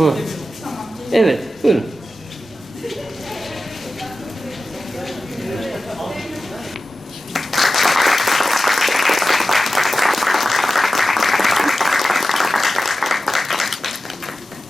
Tamam. Evet, buyurun.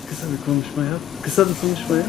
Kısa bir konuşma yap. Kısa bir konuşma yap.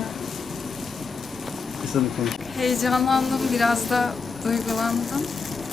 Kısa bir konuşma. Heyecanlandım, biraz da duygulandım.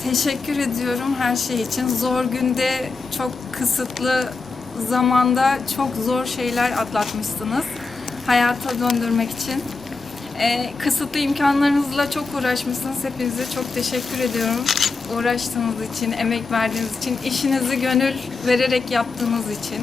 Teşekkür ediyorum her şey için. Zor günde, çok kısıtlı zamanda çok zor şeyler atlatmışsınız. Hayata döndürmek için. Ee, kısıtlı imkanlarınızla çok uğraşmışsınız. Hepinize çok teşekkür ediyorum. Uğraştığınız için, emek verdiğiniz için, işinizi gönül vererek yaptığınız için.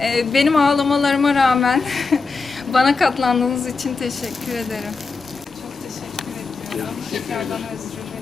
Ee, benim ağlamalarıma rağmen bana katlandığınız için teşekkür ederim. Çok teşekkür ediyorum. Tekrardan özür dilerim.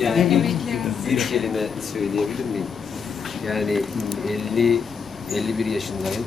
Yani Emekleriniz bir kelime söyleyebilir miyim? Yani 50 51 yaşındayım.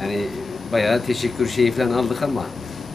Yani bayağı teşekkür şeyi falan aldık ama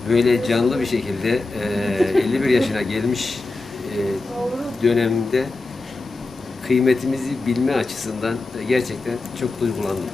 böyle canlı bir şekilde e, 51 yaşına gelmiş e, dönemde kıymetimizi bilme açısından gerçekten çok duygulandım.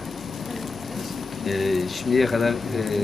E, şimdiye kadar e,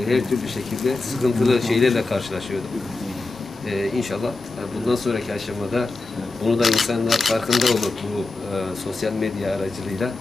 her türlü şekilde sıkıntılı şeylerle karşılaşıyordum. Ee, inşallah e, bundan sonraki aşamada bunu da insanlar farkında olur bu e, sosyal medya aracılığıyla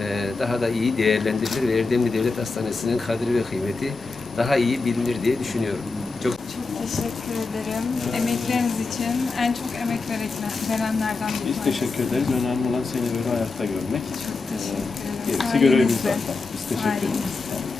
e, daha da iyi değerlendirilir ve Erdemli Devlet Hastanesi'nin kadri ve kıymeti daha iyi bilinir diye düşünüyorum. Çok Çok teşekkür ederim. Emekleriniz için en çok emek verenler- verenlerden bir Biz teşekkür ederiz. Önemli olan seni böyle ayakta görmek. Çok teşekkür ederim. Gerisi görevimiz Sayenizde. zaten. Biz teşekkür ederiz.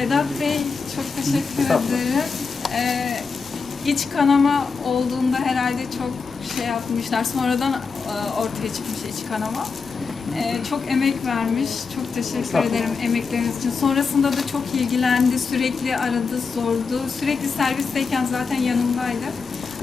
Sedat Bey çok teşekkür ederim. Ee, iç kanama olduğunda herhalde çok şey yapmışlar. Sonradan e, ortaya çıkmış iç kanama. Ee, çok emek vermiş. Çok teşekkür ederim emekleriniz için. Sonrasında da çok ilgilendi. Sürekli aradı, sordu. Sürekli servisteyken zaten yanımdaydı.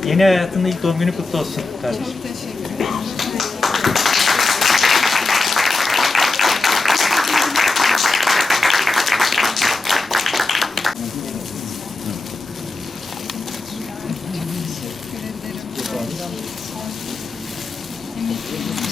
Yeni hayatında ilk doğum günü kutlu olsun kardeşim. Çok teşekkür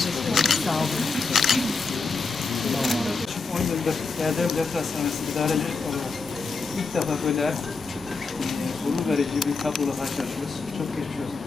Sağ olun. 10 yıldır Erdem Devlet Hastanesi idareci olarak ilk defa böyle e, gurur verici bir tablola karşılaşıyoruz. Çok geçmiş olsun.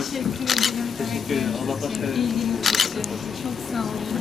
Teşekkür ederim. Teşekkür ederim. Allah başka İlginiz için. Çok sağ olun.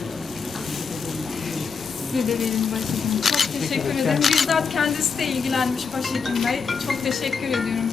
Size de verin başhekim. Çok teşekkür ederim. Bizzat kendisi de ilgilenmiş başhekim bey. Çok teşekkür ediyorum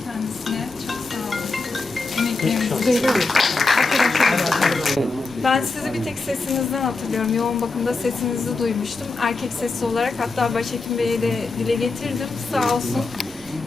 Ben sizi bir tek sesinizden hatırlıyorum. Yoğun bakımda sesinizi duymuştum. Erkek sesi olarak hatta başhekim beye de dile getirdim. Sağ olsun.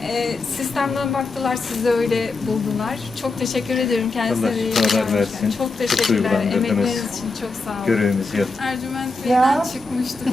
Ee, sistemden baktılar sizi öyle buldular. Çok teşekkür ederim kendisine. Allah şifalar versin. Çok teşekkürler. Emekleriniz için çok sağ olun. Görevimizi yaptık. Ercüment Bey'den çıkmıştım.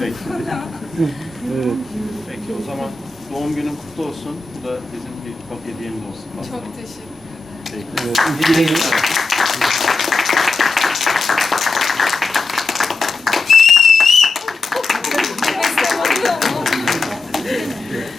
Peki o zaman doğum günün kutlu olsun. Bu da bizim bir ufak hediyemiz olsun. çok teşekkür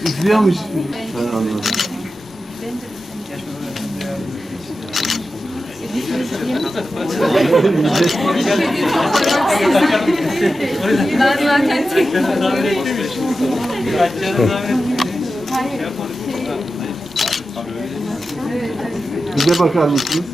İzliyormuş. Ben anladım. Ben zaten tek Bize bakar mısınız?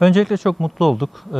Öncelikle çok mutlu olduk. Ee,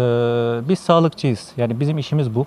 biz sağlıkçıyız. Yani bizim işimiz bu.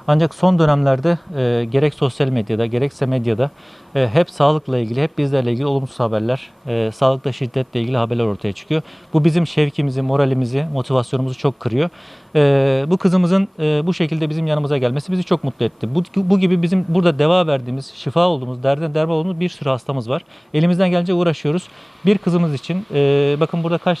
Ancak son dönemlerde e, gerek sosyal medyada gerekse medyada e, hep sağlıkla ilgili, hep bizlerle ilgili olumsuz haberler, e, sağlıkta şiddetle ilgili haberler ortaya çıkıyor. Bu bizim şevkimizi, moralimizi, motivasyonumuzu çok kırıyor. E, bu kızımızın e, bu şekilde bizim yanımıza gelmesi bizi çok mutlu etti. Bu, bu gibi bizim burada deva verdiğimiz, şifa olduğumuz, derden derman olduğumuz bir sürü hastamız var. Elimizden gelince uğraşıyoruz. Bir kızımız için, e, bakın burada kaç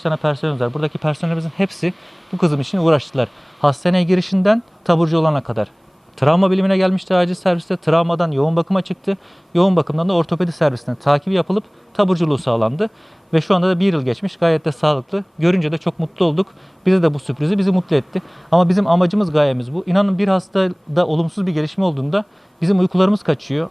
tane personelimiz var. Buradaki personelimizin hepsi bu kızım için uğraştılar. Hastaneye girişinden taburcu olana kadar. Travma bilimine gelmişti acil serviste. Travmadan yoğun bakıma çıktı. Yoğun bakımdan da ortopedi servisine takibi yapılıp taburculuğu sağlandı. Ve şu anda da bir yıl geçmiş. Gayet de sağlıklı. Görünce de çok mutlu olduk. Bize de bu sürprizi bizi mutlu etti. Ama bizim amacımız gayemiz bu. İnanın bir hastada olumsuz bir gelişme olduğunda Bizim uykularımız kaçıyor.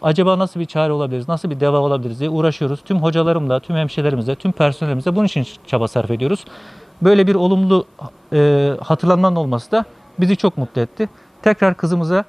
Acaba nasıl bir çare olabiliriz, nasıl bir deva olabiliriz diye uğraşıyoruz. Tüm hocalarımla, tüm hemşehrilerimizle, tüm personelimizle bunun için çaba sarf ediyoruz. Böyle bir olumlu e, hatırlanmanın olması da bizi çok mutlu etti. Tekrar kızımıza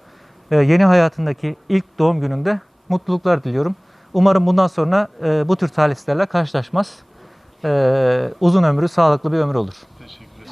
yeni hayatındaki ilk doğum gününde mutluluklar diliyorum. Umarım bundan sonra e, bu tür talihsizlerle karşılaşmaz. E, uzun ömrü, sağlıklı bir ömür olur.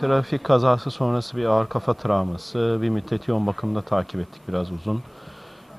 Trafik kazası sonrası bir ağır kafa travması. Bir müddet yoğun bakımda takip ettik biraz uzun.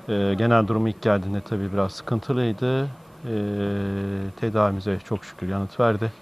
Ee, genel durumu ilk geldiğinde tabii biraz sıkıntılıydı. Ee, tedavimize çok şükür yanıt verdi.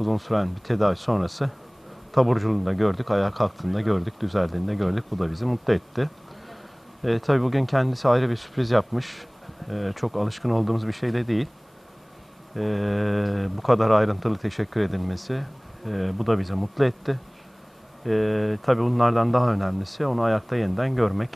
Uzun süren bir tedavi sonrası taburculuğunu da gördük, ayağa kalktığında gördük, düzeldiğinde gördük. Bu da bizi mutlu etti. Ee, tabii bugün kendisi ayrı bir sürpriz yapmış. Ee, çok alışkın olduğumuz bir şey de değil. Ee, bu kadar ayrıntılı teşekkür edilmesi ee, bu da bizi mutlu etti. Ee, tabii bunlardan daha önemlisi onu ayakta yeniden görmek.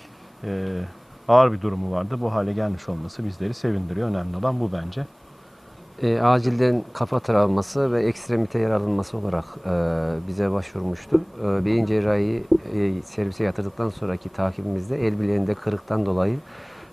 Ee, ağır bir durumu vardı. Bu hale gelmiş olması bizleri sevindiriyor. Önemli olan bu bence. E, acilden kafa travması ve ekstremite yaralınması olarak e, bize başvurmuştu. E, beyin cerrahi e, servise yatırdıktan sonraki takibimizde el bileğinde kırıktan dolayı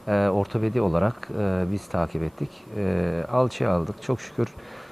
e, ortopedi olarak e, biz takip ettik. E, alçıya aldık. Çok şükür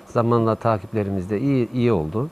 zamanla takiplerimizde iyi iyi oldu.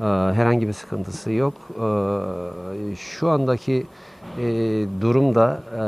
E, herhangi bir sıkıntısı yok. E, şu andaki e, durum da e,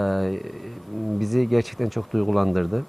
bizi gerçekten çok duygulandırdı.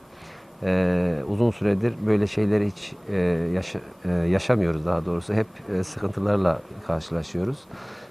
Ee, uzun süredir böyle şeyleri hiç e, yaşa- e, yaşamıyoruz daha doğrusu. Hep e, sıkıntılarla karşılaşıyoruz.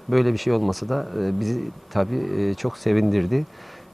Böyle bir şey olması da e, bizi tabii e, çok sevindirdi.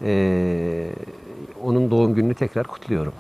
E, onun doğum gününü tekrar kutluyorum.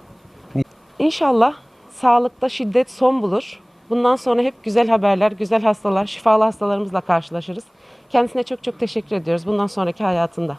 İnşallah sağlıkta şiddet son bulur. Bundan sonra hep güzel haberler, güzel hastalar, şifalı hastalarımızla karşılaşırız. Kendisine çok çok teşekkür ediyoruz bundan sonraki hayatında.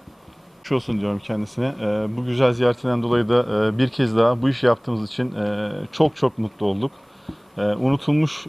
Geçmiş olsun diyorum kendisine. Ee, bu güzel ziyaretinden dolayı da e, bir kez daha bu işi yaptığımız için e, çok çok mutlu olduk. E, unutulmuş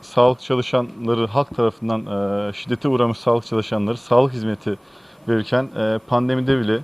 sağlık çalışanları, halk tarafından şiddete uğramış sağlık çalışanları sağlık hizmeti verirken pandemide bile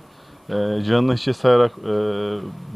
canını hiçe sayarak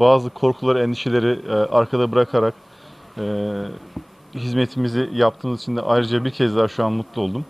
bazı korkuları, endişeleri arkada bırakarak hizmetimizi yaptığımız için de ayrıca bir kez daha şu an mutlu oldum.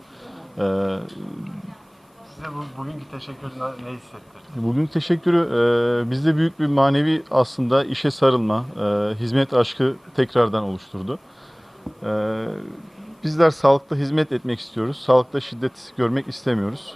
Size bu, bugünkü teşekkürüne ne hissettirdi? Bugün teşekkürü e, bizde büyük bir manevi aslında işe sarılma, e, hizmet aşkı tekrardan oluşturdu. E, bizler sağlıkta hizmet etmek istiyoruz. Sağlıkta şiddet görmek istemiyoruz.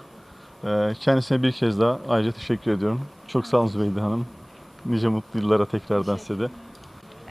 E, kendisine bir kez daha ayrıca teşekkür ediyorum. Çok sağ olun Zübeyde Hanım. Nice mutlu yıllara tekrardan size de.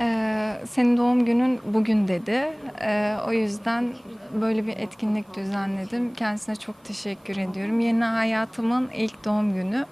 Ee, senin doğum günün bugün dedi. Ee, o yüzden böyle bir etkinlik düzenledim. Kendisine çok teşekkür ediyorum. Yeni hayatımın ilk doğum günü.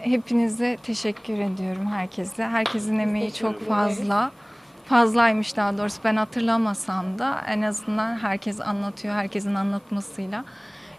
Hepinize teşekkür ediyorum herkese. Herkesin emeği çok fazla. Fazlaymış daha doğrusu ben hatırlamasam da en azından herkes anlatıyor. Herkesin anlatmasıyla.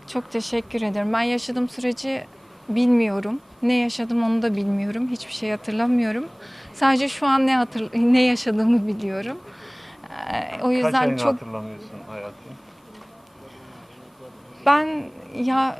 Çok teşekkür ediyorum. Ben yaşadığım süreci bilmiyorum. Ne yaşadım onu da bilmiyorum. Hiçbir şey hatırlamıyorum. Sadece şu an ne hatır ne yaşadığımı biliyorum. Ee, o yüzden çok hatırlamıyorsun hayatım? ben ya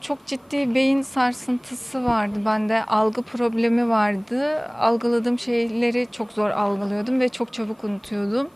çok ciddi beyin sarsıntısı vardı bende. Algı problemi vardı. Algıladığım şeyleri çok zor algılıyordum ve çok çabuk unutuyordum.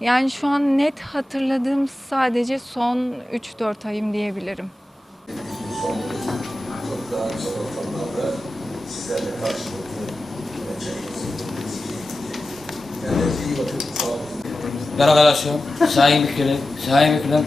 Yani şu an net hatırladığım sadece son 3-4 ayım diyebilirim. Ben arkadaşım, sayın vekilim, sayın vekilim,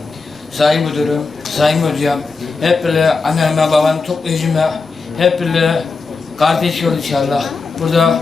sayın müdürüm, sayın hocam, hep birlikte anneme babam toplayıcıma, hep birlikte kardeş yol inşallah. Burada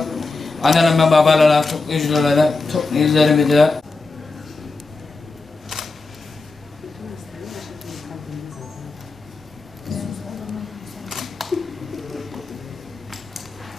anneme babalara, toplayıcılara, toplayıcılarımı